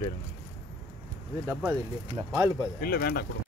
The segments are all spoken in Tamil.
அப்படியே இருங்க. இது டப்பா அது இல்லையா? பால் பாது இல்லை வேண்டாம் கொடுங்க.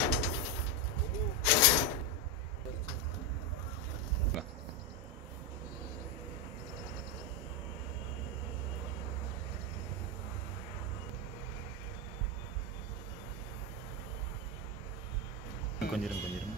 கொஞ்சம் இருங்க, கொஞ்சம்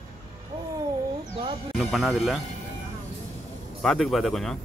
இன்னும் பண்ணாதில்ல? பார்த்துக்கு பார்த்தா கொஞ்சம்.